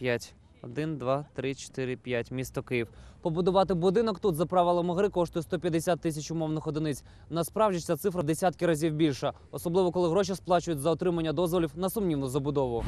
5. 1, 2, 3, 4, 5. Місто Київ. Побудувати будинок тут за правилами гри коштує 150 тисяч умовних одиниць. Насправді ж ця цифра десятки разів більша, особливо коли гроші сплачують за отримання дозволів на сумнівну забудову.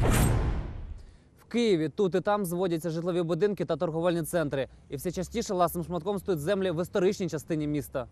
В Києві тут і там зводяться житлові будинки та торговельні центри. І все частіше ласним шматком стоять землі в історичній частині міста.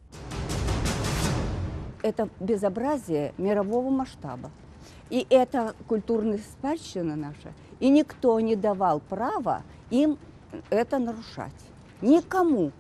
это безобразие мирового масштаба. И это культурная спадщина наша. И никто не давал права им это нарушать. Никому.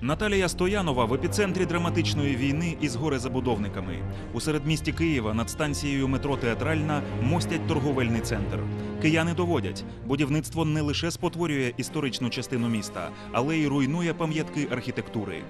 Наталія Стоянова в епіцентрі драматичної війни із горе-забудовниками. У середмісті Києва над станцією метро Театральна мостять торговельний центр. Кияни доводять, будівництво не лише спотворює історичну частину міста, але й руйнує пам'ятки архітектури.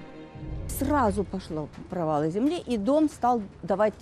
Сразу пошло провалы земли, и дом стал давать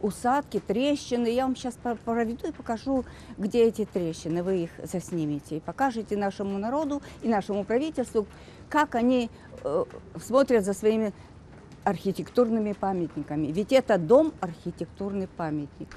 усадки, трещины. Я вам сейчас проведу и покажу, где эти трещины. Вы их заснимете и покажете нашему народу и нашему правительству, как они э, смотрят за своими архитектурными памятниками. Ведь это дом архитектурный памятник.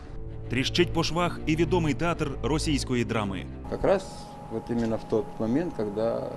Тріщить по швах і відомий театр російської драми. Как раз вот именно в тот момент, когда,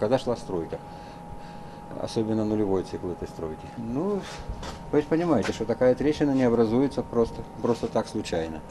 когда шла стройка. Особенно нулевой цикл этой стройки. Ну, вы же понимаете, что такая трещина не образуется просто, просто так случайно.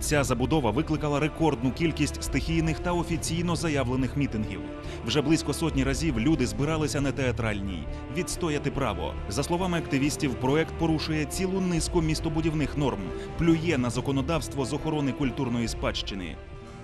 Ця забудова викликала рекордну кількість стихійних та офіційно заявлених мітингів. Вже близько сотні разів люди збиралися на театральній відстояти право. За словами активістів, проект порушує цілу низку містобудівних норм, плює на законодавство з охорони культурної спадщини.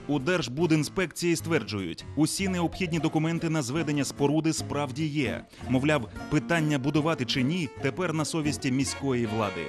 У Держбудінспекції стверджують, усі необхідні документи на зведення споруди справді є. Мовляв, питання будувати чи ні тепер на совісті міської влади.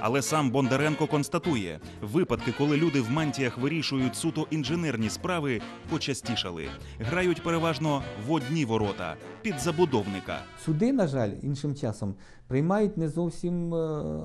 Але сам Бондаренко констатує, випадки, коли люди в мантіях вирішують суто інженерні справи, почастішали. Грають переважно в одні ворота під забудовника. Суди, на жаль, іншим часом приймають не зовсім е,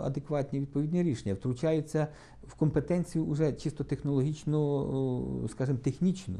адекватні відповідні рішення, втручаються в компетенцію уже чисто технологічно, о, скажімо, технічну.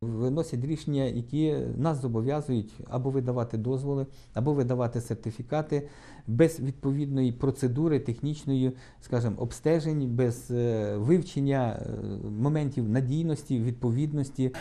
Виносять рішення, які нас зобов'язують або видавати дозволи, або видавати сертифікати без відповідної процедури технічної, скажімо, обстежень, без е, вивчення е, моментів надійності, відповідності.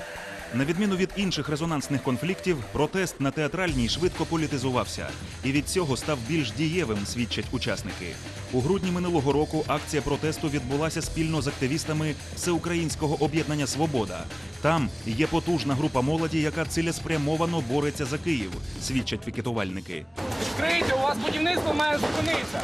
На відміну від інших резонансних конфліктів, протест на театральній швидко політизувався, і від цього став більш дієвим, свідчать учасники. У грудні минулого року акція протесту відбулася спільно з активістами Всеукраїнського об'єднання Свобода. Там є потужна група молоді, яка цілеспрямовано бореться за Київ, свідчать пікетувальники. Відкрийте, у вас будівництво має зупинитися.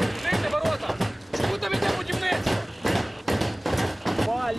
Відкрийте ворота. Чому там іде будівництво?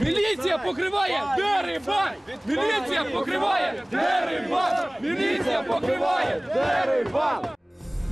Міліція покриває дерибан! Міліція покриває дерибан! Міліція покриває дерибан!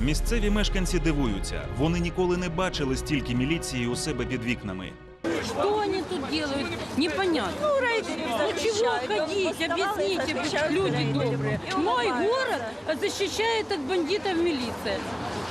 Місцеві мешканці дивуються. Вони ніколи не бачили стільки міліції у себе під вікнами. Что они тут делают? Непонятно. Ну чего ходить? Объясните, люди добрые. Мой город защищает от бандитов милиция.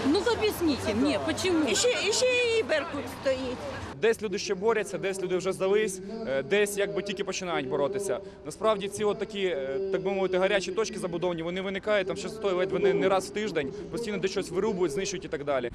Ну объясните мне, почему? Ще, ще і Беркут стоїть. Десь люди ще борються, десь люди вже здались, е, десь якби тільки починають боротися. Насправді ці от такі, е, так би мовити, гарячі точки забудовні, вони виникають там частотою ледве не, не раз в тиждень, постійно де щось вирубують, знищують і так далі.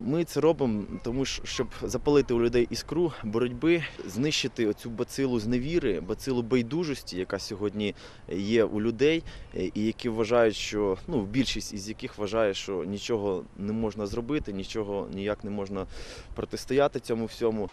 Ми це робимо, тому що щоб запалити у людей іскру боротьби, знищити оцю бацилу зневіри, бацилу байдужості, яка сьогодні є у людей, е, і які вважають, що ну більшість із яких вважає, що нічого не можна зробити, нічого ніяк не можна протистояти цьому всьому.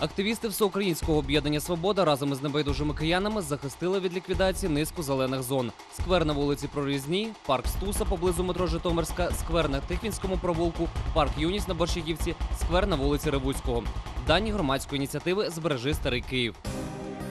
Активісти Всеукраїнського об'єднання Свобода разом із небайдужими киянами захистили від ліквідації низку зелених зон. Сквер на вулиці Прорізній, парк Стуса поблизу метро Житомирська, сквер на Тихвінському провулку, парк Юність на Борщагівці, сквер на вулиці Ревуцького. Дані громадської ініціативи Збережи старий Київ.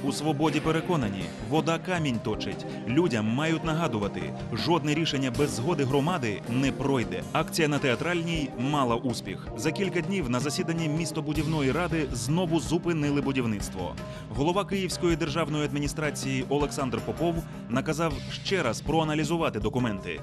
У свободі переконані, вода камінь точить. Людям мають нагадувати, жодне рішення без згоди громади не пройде. Акція на театральній мала успіх. За кілька днів на засіданні містобудівної ради знову зупинили будівництво. Голова Київської державної адміністрації Олександр Попов наказав ще раз проаналізувати документи.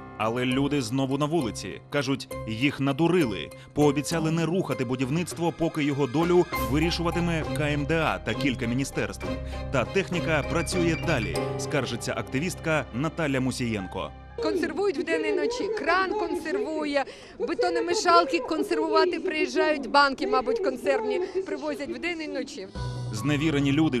Але люди знову на вулиці кажуть, їх надурили. Пообіцяли не рухати будівництво, поки його долю вирішуватиме КМДА та кілька міністерств. Та техніка працює далі, скаржиться активістка Наталя Мусієнко. Консервують вдень і ночі. Кран консервує, бетономішалки консервувати приїжджають, банки, мабуть, консервні привозять вдень і ночі. Зневірені люди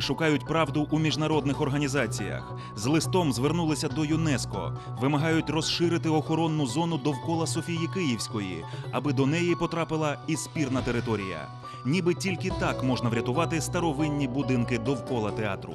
шукають правду у міжнародних організаціях. З листом звернулися до ЮНЕСКО, вимагають розширити охоронну зону довкола Софії Київської, аби до неї потрапила і спірна територія. Ніби тільки так можна врятувати старовинні будинки довкола театру.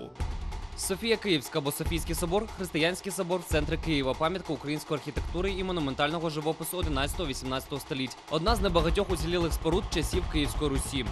Софія Київська або Софійський собор, християнський собор в центрі Києва, пам'ятка української архітектури і монументального живопису 11-18 століть. Одна з небагатьох уцілілих споруд часів Київської Русі.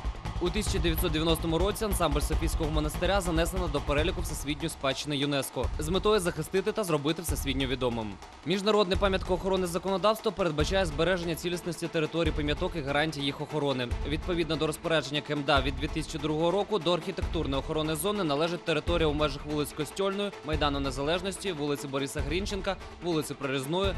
У 1990 році ансамбль Софійського монастиря занесено до переліку всесвітньої спадщини ЮНЕСКО з метою захистити та зробити всесвітньо відомим. Міжнародне пам'яткоохоронне законодавство передбачає збереження цілісності територій пам'яток і гарантії їх охорони. Відповідно до розпорядження КМДА від 2002 року до архітектурної охорони зони належить територія у межах вулиць Костьольної, Майдану Незалежності, вулиці Бориса Грінченка, вулиці Прорізної,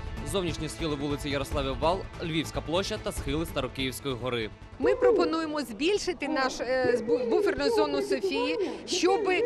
зовнішні схили вулиці Ярославів Вал, Львівська площа та схили Старокиївської гори. Ми пропонуємо збільшити наш е, буферну зону Софії, щоб е,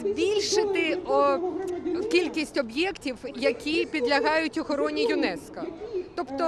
збільшити кількість об'єктів, які підлягають охороні ЮНЕСКО. Тобто,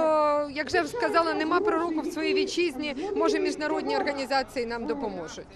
як вже сказала, нема пророку в своїй вітчизні, може міжнародні організації нам допоможуть.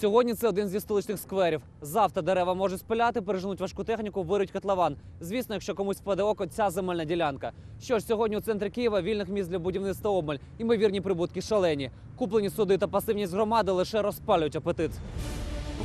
Сьогодні це один зі столичних скверів. Завтра дерева можуть спиляти, переженуть важку техніку, вирють котлован. Звісно, якщо комусь впаде око, ця земельна ділянка. Що ж, сьогодні у центрі Києва вільних місць для будівництва обмаль. Імовірні прибутки шалені. Куплені суди та пасивність громади лише розпалюють апетит.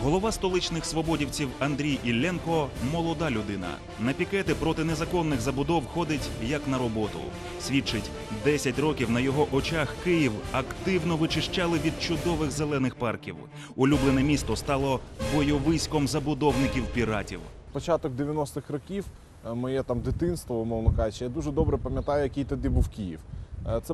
Голова столичних свободівців Андрій Ілленко молода людина. На пікети проти незаконних забудов ходить як на роботу. Свідчить, 10 років на його очах Київ активно вичищали від чудових зелених парків. Улюблене місто стало бойовиськом забудовників піратів. початок 90-х років, моє там дитинство, умовно кажучи, я дуже добре пам'ятаю, який тоді був Київ. Е, Це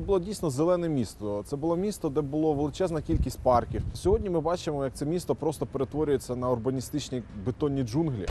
було дійсно зелене місто. Це було місто, де було величезна кількість парків. Сьогодні ми бачимо, як це місто просто перетворюється на урбаністичні бетонні джунглі.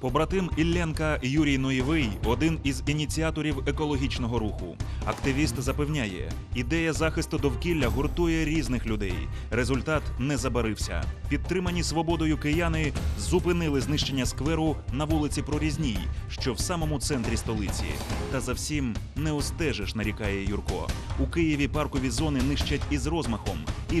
Побратим Ілленка Юрій Ноєвий один із ініціаторів екологічного руху. Активіст запевняє, ідея захисту довкілля гуртує різних людей. Результат не забарився. Підтримані свободою кияни зупинили знищення скверу на вулиці Прорізній, що в самому центрі столиці. Та за всім не устежиш, нарікає Юрко. У Києві паркові зони нищать із розмахом і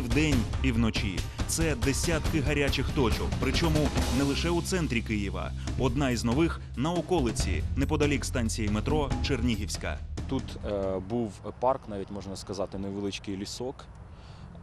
вдень, і вночі. Це десятки гарячих точок, причому не лише у центрі Києва. Одна із нових на околиці, неподалік станції метро Чернігівська. Тут е, був парк, навіть можна сказати, невеличкий лісок.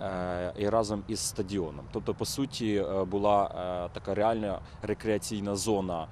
е, І разом із стадіоном. Тобто, по суті, е, була е, така реальна рекреаційна зона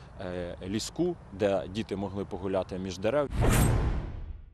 ліску, де діти могли погуляти між дерев.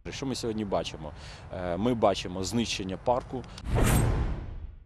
Що ми сьогодні бачимо? Ми бачимо знищення парку.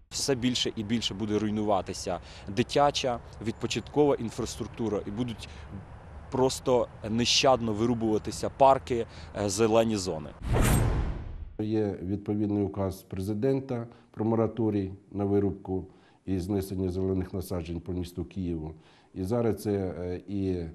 Все більше і більше буде руйнуватися дитяча, відпочаткова інфраструктура, і будуть просто нещадно вирубуватися парки, е, зелені зони. Є відповідний указ президента про мораторій на вирубку і знесення зелених насаджень по місту Києву. І зараз це е, і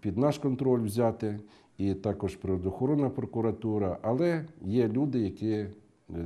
під наш контроль взяти, і також природоохоронна прокуратура. Але є люди, які, е,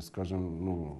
скажімо, ну,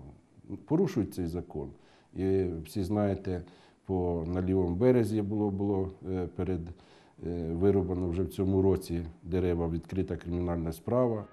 порушують цей закон. І всі знаєте, по на лівому березі було, було е, перед е, вирубано вже в цьому році дерева, відкрита кримінальна справа.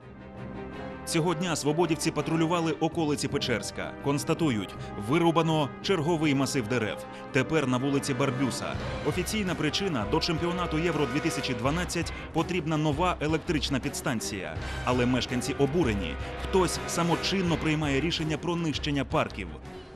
Цього дня свободівці патрулювали околиці Печерська. Констатують, вирубано черговий масив дерев. Тепер на вулиці Барбюса. Офіційна причина до чемпіонату Євро 2012 потрібна нова електрична підстанція. Але мешканці обурені. Хтось самочинно приймає рішення про нищення парків.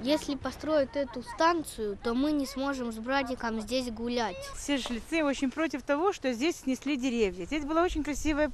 Если построят эту станцию, то мы не сможем с братиком здесь гулять. Все жильцы очень против того, что здесь снесли деревья. Здесь была очень красивая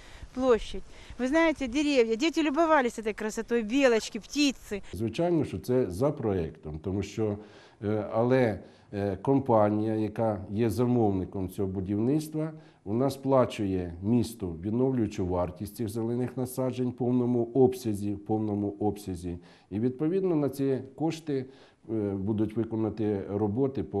площадь. Вы знаете, деревья. Дети любовались этой красотой, белочки, птицы. Звичайно, що це за проєктом, тому що е, але е, компанія, яка є замовником цього будівництва, вона сплачує місту відновлюючу вартість цих зелених насаджень в повному обсязі, в повному обсязі. І відповідно на ці кошти е, будуть виконати роботи по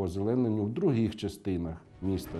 озелененню в других частинах міста.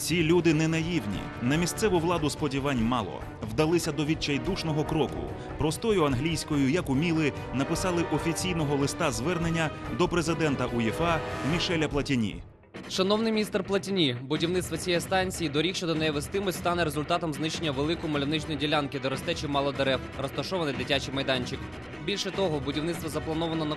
Ці люди не наївні. На місцеву владу сподівань мало. Вдалися до відчайдушного кроку. Простою англійською, як уміли, написали офіційного листа звернення до президента УЄФА Мішеля Платіні. Шановний містер Платіні, будівництво цієї станції доріг, що до неї вестимуть, стане результатом знищення великої мальовничної ділянки, де росте чимало дерев, розташований дитячий майданчик. Більше того, будівництво заплановано на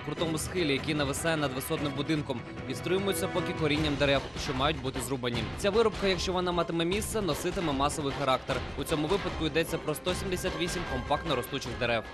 крутому схилі, який нависає над висотним будинком, і стримується поки корінням дерев, що мають бути зрубані. Ця вирубка, якщо вона матиме місце, носитиме масовий характер. У цьому випадку йдеться про 178 компактно ростучих дерев.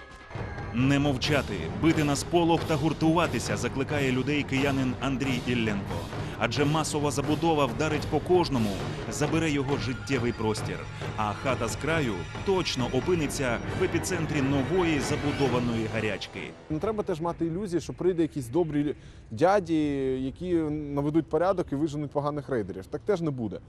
Не мовчати, бити на сполох та гуртуватися закликає людей киянин Андрій Ілленко. Адже масова забудова вдарить по кожному, забере його життєвий простір. А хата з краю точно опиниться в епіцентрі нової забудованої гарячки. Не треба теж мати ілюзії, що прийде якісь добрі дяді, які наведуть порядок і виженуть поганих рейдерів. Так теж не буде, е,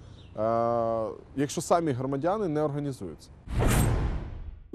якщо самі громадяни не організуються.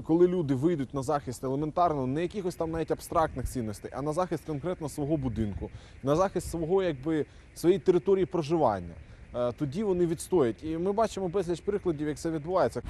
Коли люди вийдуть на захист елементарно, не якихось там навіть абстрактних цінностей, а на захист конкретно свого будинку, на захист свого якби своєї території проживання, е, тоді вони відстоять. І ми бачимо безліч прикладів, як це відбувається.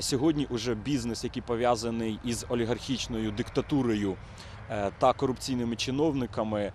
Сьогодні уже бізнес, який пов'язаний із олігархічною диктатурою та корупційними чиновниками, е,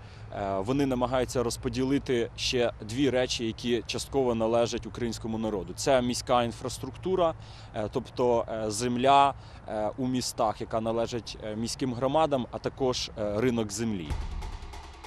вони намагаються розподілити ще дві речі, які частково належать українському народу. Це міська інфраструктура, е, тобто е, земля е, у містах, яка належить е, міським громадам, а також е, ринок землі.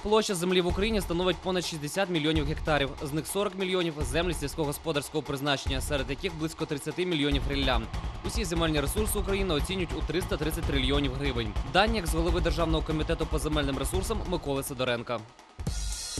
Площа землі в Україні становить понад 60 мільйонів гектарів. З них 40 мільйонів землі сільськогосподарського призначення, серед яких близько 30 мільйонів рілля. Усі земельні ресурси України оцінюють у 330 трильйонів гривень. Дані як з голови Державного комітету по земельним ресурсам Миколи Сидоренка.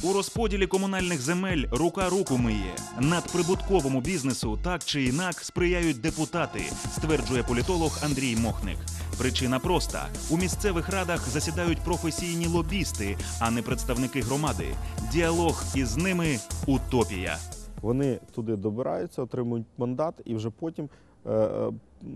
У розподілі комунальних земель рука руку миє. Надприбутковому бізнесу так чи інак сприяють депутати, стверджує політолог Андрій Мохник. Причина проста: у місцевих радах засідають професійні лобісти, а не представники громади. Діалог із ними утопія. Вони туди добираються, отримують мандат і вже потім е, е,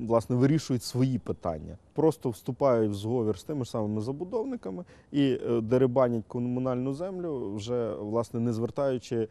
власне вирішують свої питання. Просто вступають в зговір з тими ж самими забудовниками і е, дерибанять комунальну землю, вже власне не звертаючи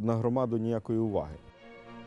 на громаду ніякої уваги.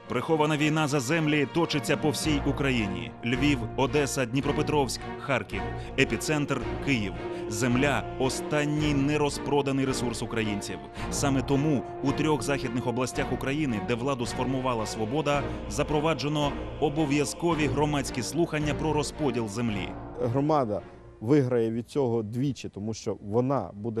Прихована війна за землі точиться по всій Україні: Львів, Одеса, Дніпропетровськ, Харків, епіцентр Київ. Земля останній нерозпроданий ресурс українців. Саме тому у трьох західних областях України, де владу сформувала свобода, запроваджено обов'язкові громадські слухання про розподіл землі. Громада виграє від цього двічі, тому що вона буде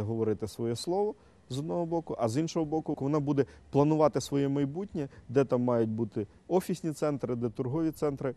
говорити своє слово. З одного боку, а з іншого боку, вона буде планувати своє майбутнє, де там мають бути офісні центри, де торгові центри,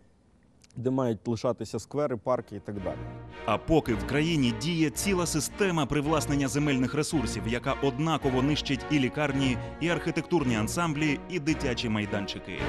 де мають лишатися сквери, парки і так далі. А поки в країні діє ціла система привласнення земельних ресурсів, яка однаково нищить і лікарні, і архітектурні ансамблі, і дитячі майданчики.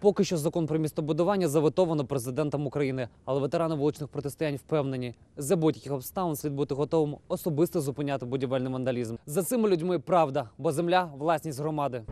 Поки що закон про містобудування заветовано президентом України, але ветерани вуличних протистоянь впевнені, за будь-яких обставин слід бути готовим особисто зупиняти будівельний вандалізм. За цими людьми правда, бо земля власність громади.